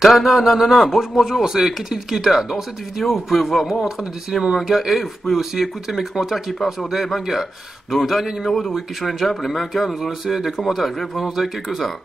Ta-na-na-na-na, bonjour, bonjour, c'est Kitty Kita. Dans cette vidéo, vous pouvez voir moi en train de dessiner mon manga et vous pouvez aussi écouter mes commentaires qui parlent sur des mangas. Dans le dernier numéro de Wiki Shonen Jump, les mangas nous ont laissé des commentaires. Je vais vous présenter quelques-uns.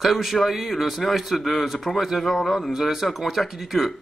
Kaiu Shirai, le scénariste de The Promised Neverland, nous a laissé un commentaire qui dit que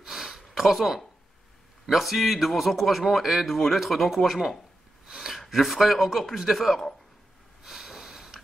300. Merci de vos encouragements et de vos lettres d'encouragement. Je ferai encore plus d'efforts.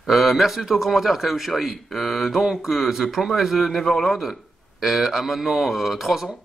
Euh, merci de ton commentaire, Kaiu Shirai. Euh, donc, euh, The Promised Neverland a maintenant 3 ans.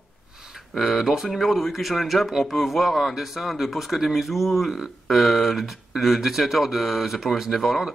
dans ce numéro de Wiki Shonen Jump, on peut voir un dessin de Posca Demizu, le, dessinateur de The Promised Neverland,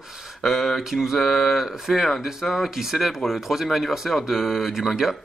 qui nous a fait un dessin qui célèbre le troisième anniversaire du manga.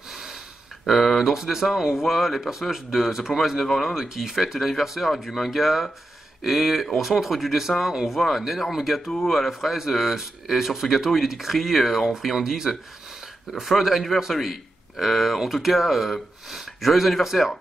dans ce dessin, on voit les personnages de The Promised Neverland qui fêtent l'anniversaire du manga et au centre du dessin, on voit un énorme gâteau à la fraise. Euh, et sur ce gâteau, il est écrit euh, en friandise Third Anniversary. Euh, en tout cas, joyeux anniversaire.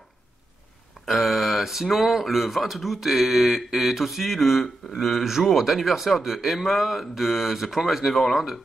sinon, le 20 août est, aussi le, jour d'anniversaire de Emma de The Promised Neverland.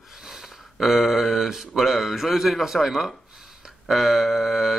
voilà, joyeux anniversaire Emma.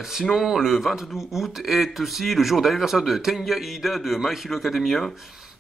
sinon, le 22 août est aussi le jour d'anniversaire de Tenya Ida de My Hero Academia.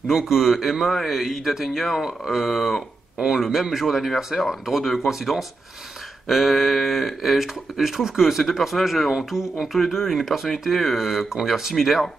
Donc euh, Emma et Ida Tenya euh, ont le même jour d'anniversaire, drôle de coïncidence. Et, je, trouve que ces deux personnages ont, tous les deux une personnalité euh, dire, similaire.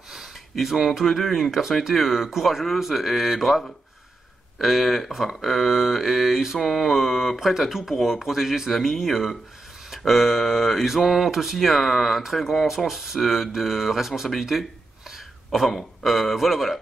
Ils ont tous les deux une personnalité courageuse et brave. Et, enfin, et ils sont prêts à tout pour protéger ses amis. ils ont aussi un, très grand sens de responsabilité. Enfin bon, voilà, voilà.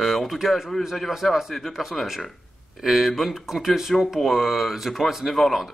Euh, en tout cas, joyeux anniversaire à ces deux personnages. Et bonne continuation pour euh, The Promise Neverland.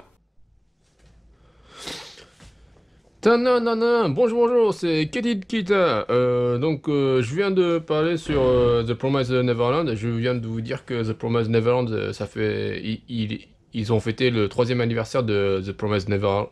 Non, non, non, bonjour, bonjour, c'est Kedid Kita. Euh, donc, je viens de parler sur The Promise Neverland. Je viens de vous dire que The Promise Neverland, ça fait. Ils, ont fêté le troisième anniversaire de The Promise, Never,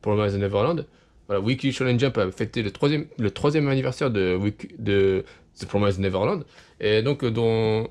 Promise Neverland. Voilà, Weekly Shonen Jump a fêté le troisième, le troisième anniversaire de, de The Promised Neverland. Et donc, dans,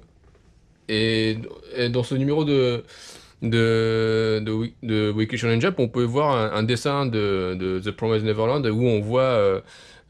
et, dans ce numéro de, de, de, de Wiki on peut voir un, dessin de, The Promised Neverland où on voit euh,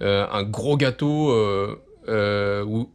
euh, un gros gâteau euh, où,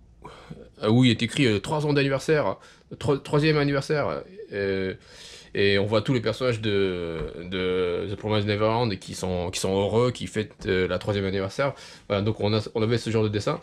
où il est écrit 3 ans d'anniversaire, troisième anniversaire. Et, on voit tous les personnages de, de The Promised Neverland qui sont, qui sont heureux, qui fêtent la troisième anniversaire. Donc on, a, on avait ce genre de dessin.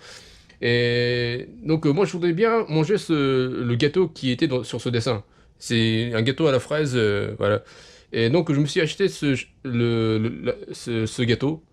Et donc, moi, je voudrais bien manger ce, le gâteau qui était sur ce dessin. C'est un gâteau à la fraise, euh, voilà. Et donc, je me suis acheté ce, le, gâteau.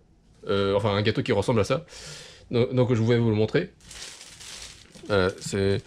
Euh, enfin, un gâteau qui ressemble à ça. Donc, je voulais vous le montrer. c'est.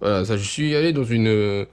Voilà, ça, je suis allé dans une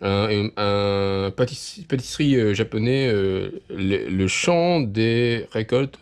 un, pâtisserie, euh, japonais, euh, le, champ des récoltes.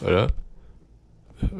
Voilà.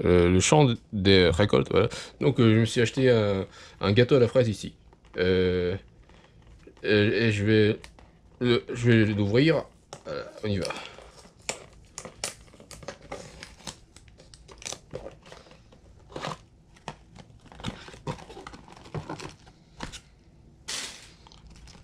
Euh, le champ des récoltes, voilà. Donc je me suis acheté un, gâteau à la fraise ici. et, je vais je vais l'ouvrir. on y va.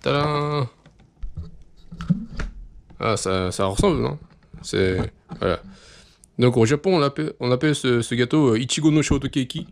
Tadam Ah, ça, ça ressemble, non? C'est... Voilà. Donc au Japon, on appelle, on appelle ce, gâteau euh, Ichigo no Shotokeki.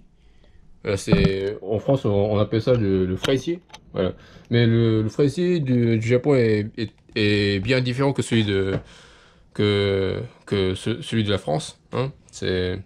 Voilà, c'est, en France, on, appelle ça le, fraisier. Voilà. Mais le, fraisier du, Japon est, bien différent que celui de, que, que celui de la France. Hein. C'est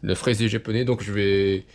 le fraisier japonais. Donc je vais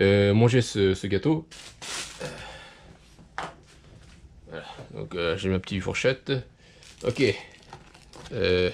euh, manger ce, gâteau. Donc euh, j'ai ma petite fourchette. Ok. Euh...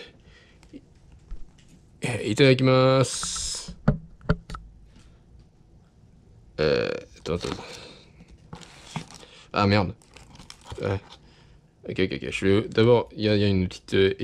Itadakimasu. Euh... Attends, attends. Ah merde. Ok, ok, ok. Je vais... D'abord, il y, a une petite euh.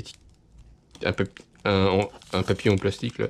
Un, un, un, papier en plastique là.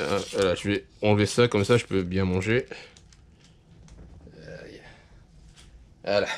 Euh, voilà, je vais enlever ça, comme ça je peux bien manger. Voilà.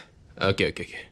Ok, ok, ok.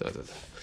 Attends, attends,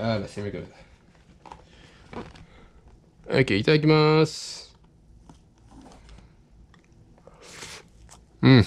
Ah, bah c'est mieux comme ça. Ok, itadakimasu. Hum.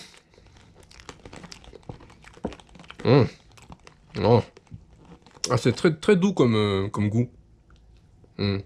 Hum. Oh. Ah, c'est très, très doux comme, euh, comme goût. Hum.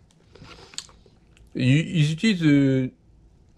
Ils, utilisent euh,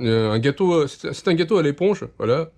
euh, un gâteau, c'est un gâteau à l'éponge, voilà.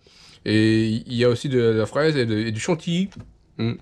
Et il y a aussi de la fraise et, du chantilly. Hum.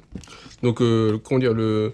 Donc, comment dire, le,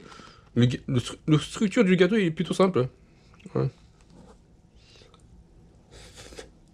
le, le le structure du gâteau est plutôt simple. Ouais.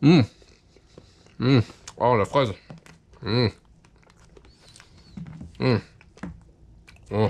Hum. Hum. Oh, la fraise. Hum. Hum. Oh.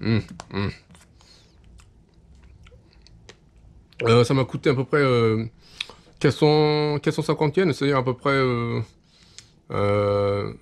Hum. Euh, ça m'a coûté à peu près euh, 400, 450 yens, c'est-à-dire à peu près euh, euh,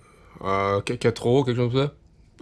à 4 euros, quelque chose comme ça.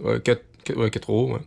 Ouais, 4, 4, ouais, 4 euros, ouais.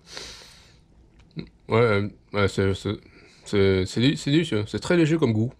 Ouais, euh, ouais, c'est c'est- c'est- c'est délicieux, très léger comme goût.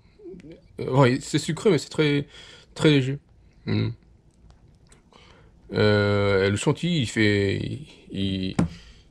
Euh, ouais, c'est sucré, mais c'est très, très léger. Mm. Euh, le chantilly, il fait. Il,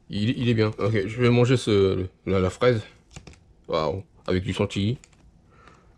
il, il est bien. Ok, je vais manger ce, la, fraise. Waouh, avec du chantilly.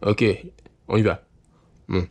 Ok, on y va. Mm.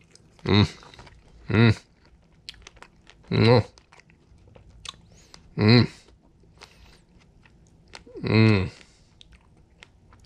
Mm.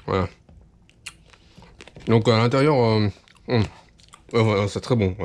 Voilà. Donc à l'intérieur, euh, hum, c'est très bon.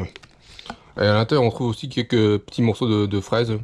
Et à l'intérieur, on trouve aussi quelques petits morceaux de, de fraises.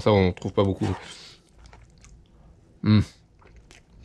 Ça, on trouve pas beaucoup. Hum.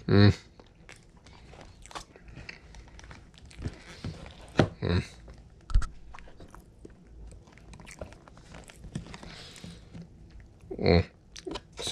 Hum.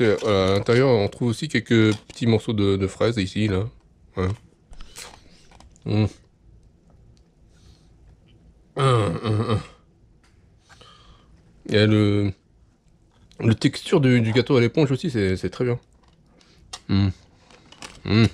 Euh, à l'intérieur, on trouve aussi quelques petits morceaux de, de fraises ici, là. Ouais. Hum. Il y a le, le texture du, gâteau à l'éponge aussi, c'est très bien. Hum. Hum.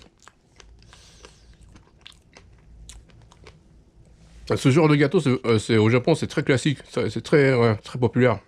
Ce genre de gâteau, c'est euh, c'est- au Japon, c'est très classique, c'est très, très populaire.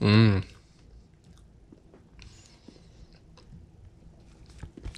Hum.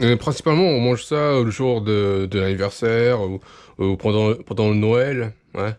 Et principalement, on mange ça le jour de, de l'anniversaire ou, ou pendant, pendant le Noël. Ouais.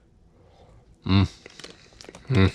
Mm. Mm.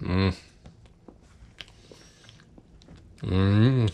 Mm. Mm.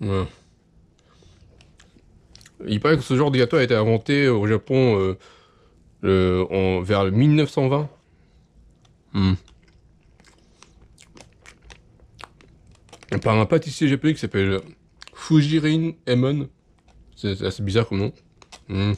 Ouais. Il paraît que ce genre de gâteau a été inventé au Japon euh, le- en- vers le 1920. Mm. Par un pâtissier japonais qui s'appelle Fujirin Emon. C'est assez bizarre comme nom. Mm.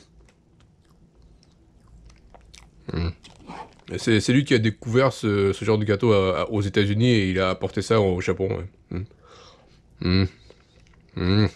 Mm. Et C'est lui qui a découvert ce, genre de gâteau aux États-Unis et il a apporté ça au Japon. ouais. Mm. Mm.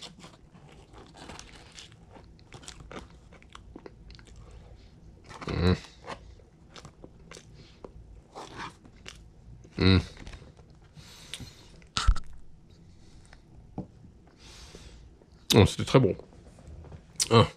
C'était très bon. Ah.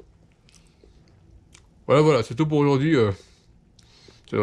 Voilà, voilà, c'est tout pour aujourd'hui. euh.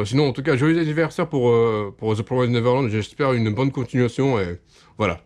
Sinon, en tout cas, joyeux anniversaire pour, euh, pour The Promised Neverland. J'espère une bonne continuation et voilà.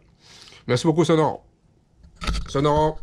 Merci beaucoup, Sonor. Sonor.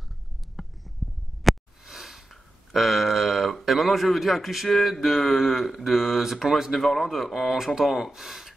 Euh, et maintenant, je vais vous dire un cliché de, de The Promised Neverland en chantant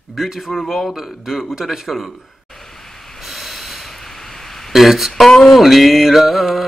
Beautiful World de Utada. It's only love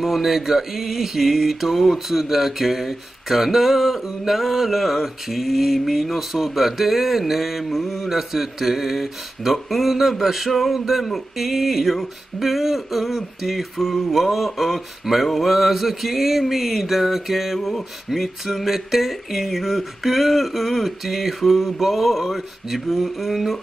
も願い一つだけ。叶うなら君のそばで眠らせて。どんな場所でもいいよ。Beautiful world 迷わず君だけを見つめている。Beautiful boy 自分の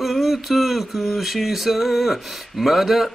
美しさ。まだ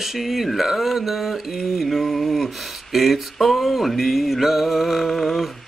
知らないの。It's only love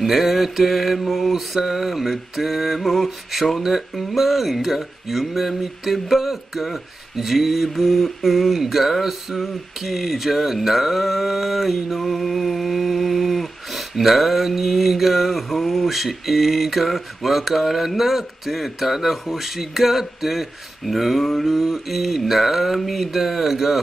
寝ても覚めても少年漫画夢見てばっか自分が好きじゃないの。何が欲しいかわからなくてただ欲しがってぬるい涙が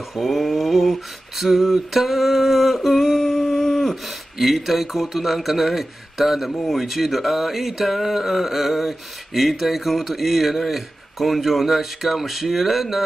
ほう伝う。言いたいことなんかない。ただもう一度会いたい。言いたいこと言えない。根性なしかもしれな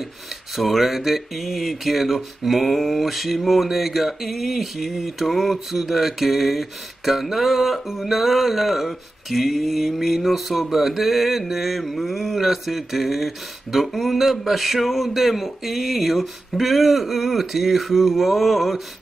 い。それでいいけどもしも願い一つだけ叶うなら君のそばで眠らせてどんな場所でもいいよ。Beautiful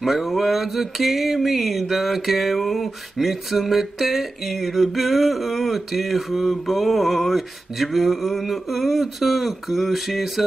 迷わず君だけを見つめている Beautiful boy 自分 の美しさ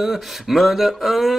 まだ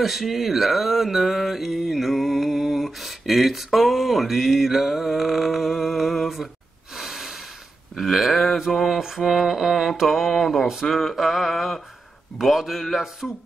知らないの It's only love Les enfants ont tendance à boire de la soupe.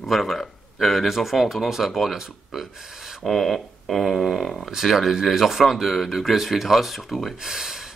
Voilà, voilà. Euh, les enfants ont tendance à boire de la soupe. On, on- C'est-à-dire les, les orphelins de, de Glacefield House, surtout. oui.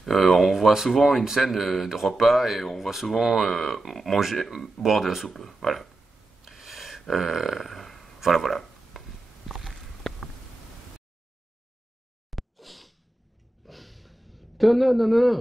Euh, on voit souvent une scène euh, de repas et on voit souvent euh, manger, boire de la soupe. Voilà. Voilà, voilà.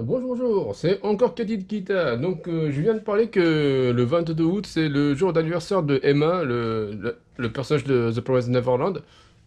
Bonjour, c'est encore Kadid Kita. Donc, je viens de parler que le 22 août, c'est le jour d'anniversaire de Emma, le, le, le personnage de The Promised Neverland.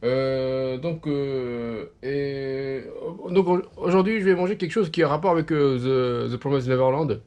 Euh, donc, euh, et, donc au- aujourd'hui, je vais manger quelque chose qui a rapport avec euh, The, The Promised Neverland.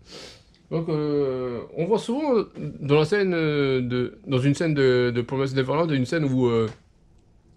Donc, euh, on voit souvent dans la scène euh, de, dans une scène de, de Promised Neverland, une scène où, euh,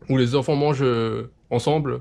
où les enfants mangent euh, ensemble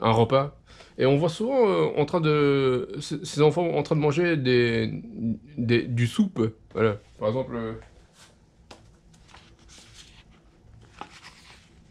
un repas. Et on voit souvent euh, en train de ces ces enfants en train de manger des, des du soupe. Voilà. Par exemple.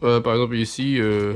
Euh, par exemple ici. euh,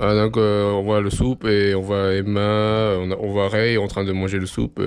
ah, donc euh, on voit le soupe et on voit Emma, on, a- on voit Ray en train de manger le soupe.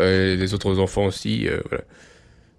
et les autres enfants aussi. voilà.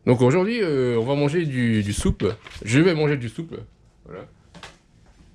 Donc aujourd'hui, on va manger du, du soupe. Je vais manger du soupe. Voilà.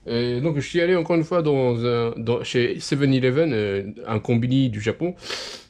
Et donc je suis allé encore une fois dans un, dans, chez 7-Eleven, euh, un combini du Japon,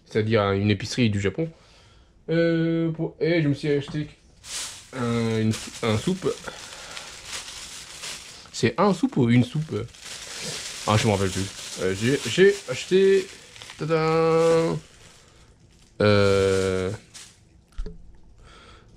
c'est-à-dire une épicerie du Japon. Et je me suis acheté un, une- un soupe. C'est un soupe ou une soupe? Ah, je m'en rappelle plus. Euh, j'ai- acheté. Tadam euh,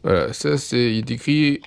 voilà, ça c'est. Il est écrit.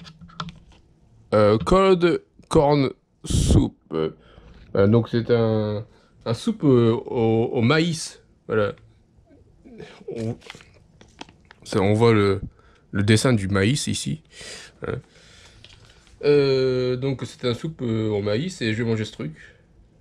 Euh, cold corn soup. Euh, donc c'est un, un soupe euh, au, au maïs. Voilà. On, ça, on voit le, le dessin du maïs ici. Voilà. Euh, donc c'est un soupe euh, au maïs et je vais manger ce truc.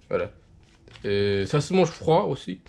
Voilà. Et ça se mange froid aussi.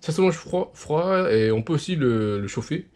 Ça se mange froid, froid et on peut aussi le, chauffer.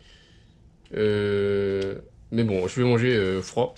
Euh, mais bon, je vais manger froid.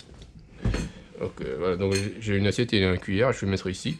Donc voilà, donc j'ai une assiette et une cuillère, je vais mettre ici.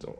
Attends,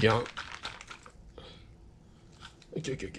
Bien. Ok, ok, ok.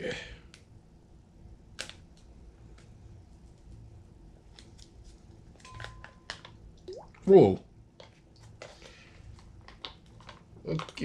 Wow. Ok.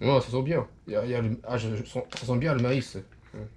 Non, ça sent bien. Y a, y a le... Ah, je, je ça sent bien le maïs. Ouais.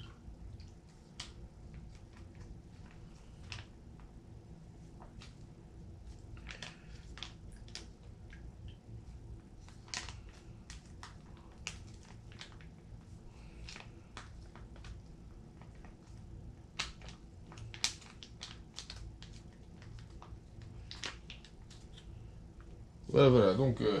Voilà, voilà, donc... euh,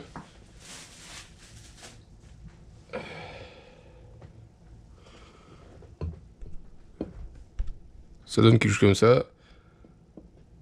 Ça donne quelque chose comme ça.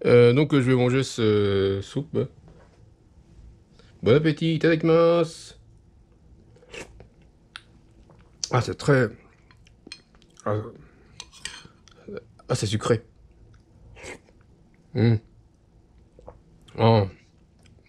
Euh, donc je vais manger ce soupe. Bon appétit, itadakimasu Ah, c'est très. Ah, ah, c'est sucré. Hum. Oh.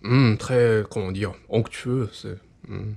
Hum, très, comment dire, onctueux, c'est... Hum.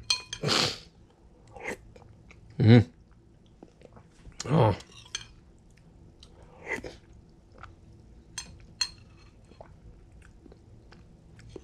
Oh.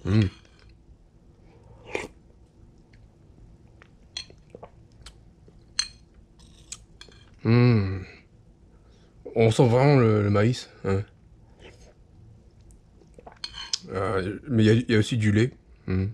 Hum. Hum. On sent vraiment le, maïs. Hein. Euh, mais il y, a aussi du lait. Hum.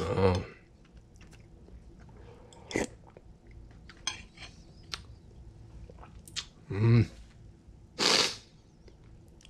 Ah. Mmh.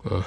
Ah.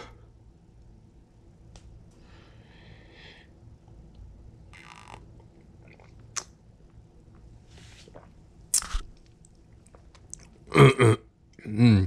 Mmh.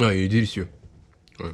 Ah, délicieux. Ouais.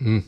Mmh.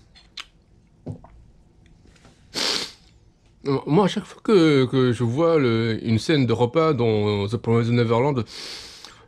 Moi, à chaque fois que, que je vois le, une scène de repas dans The Promised Neverland,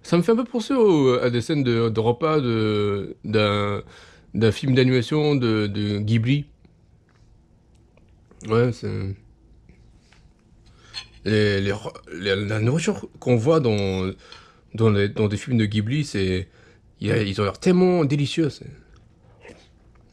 ça me fait un peu penser au, à des scènes de, de repas d'un film d'animation de, Ghibli. Ouais, c'est... Les, la nourriture qu'on voit dans, dans, les, dans, des films de Ghibli, c'est... Ils ont l'air tellement délicieux.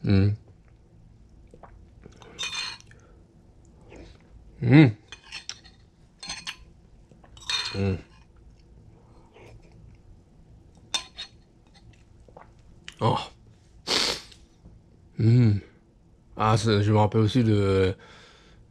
Mmh. Mmh. Mmh. Oh. Mmh. Ah, je me rappelle aussi de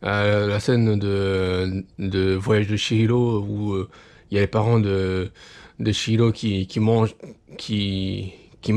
euh, la scène de, Voyage de Shihiro où il euh, y a les parents de, de Shihiro qui, qui mangent qui, qui,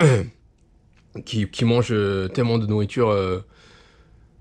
qui, qui mangent tellement de nourriture euh,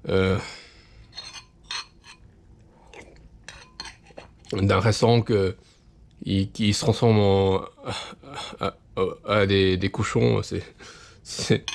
euh, d'un restaurant que qui se transforme en, à, à, des, des, cochons. C'était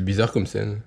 bizarre comme scène.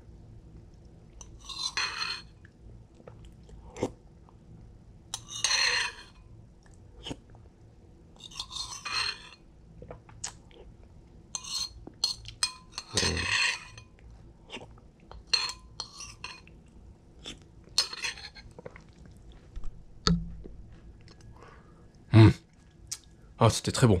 Ah, c'était très bon.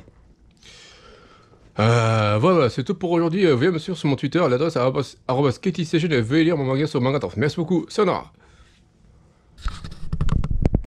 Euh, voilà, c'est tout pour aujourd'hui. Veuillez me suivre sur mon Twitter, l'adresse est arrobas veuillez lire mon manga sur Manga Merci beaucoup, sayonara